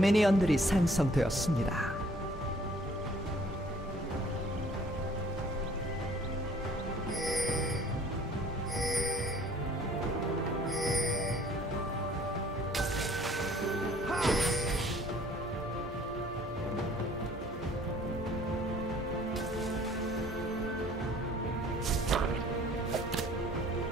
미니언들이 생성되었습니다.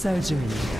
surgery.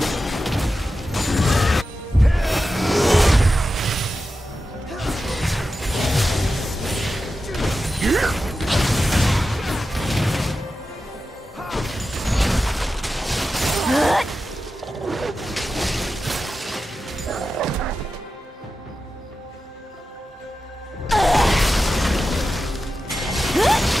っ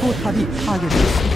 再びハゲです。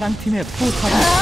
파랑팀의 포탑이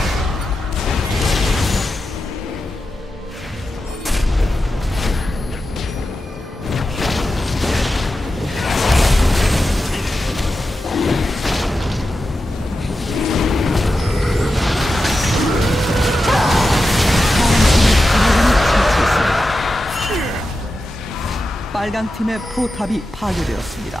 빨강 팀의 포탑이 파괴되었습니다.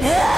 빨강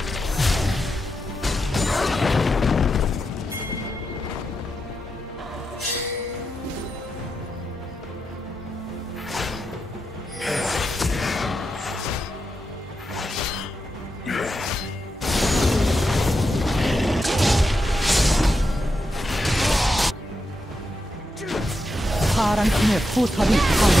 포탑이 파괴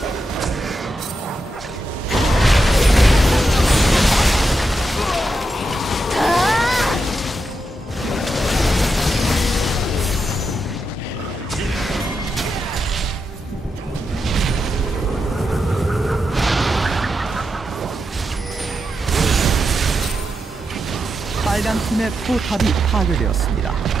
아군의 포탑이 파괴되었습니다.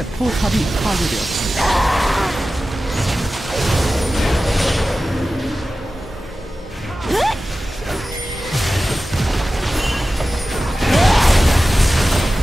팀의 포탑이 파괴되었습니다.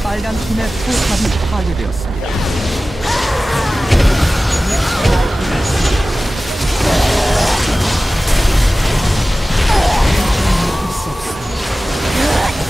빨간 팀의 포탑이 파괴되었습니다.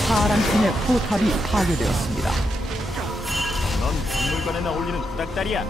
파란 팀의 포탑이 파괴되었습니다. Докторя,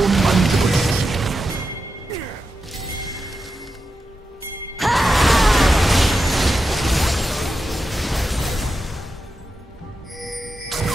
만들어 주시오.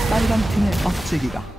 빨간 팀의 억제기가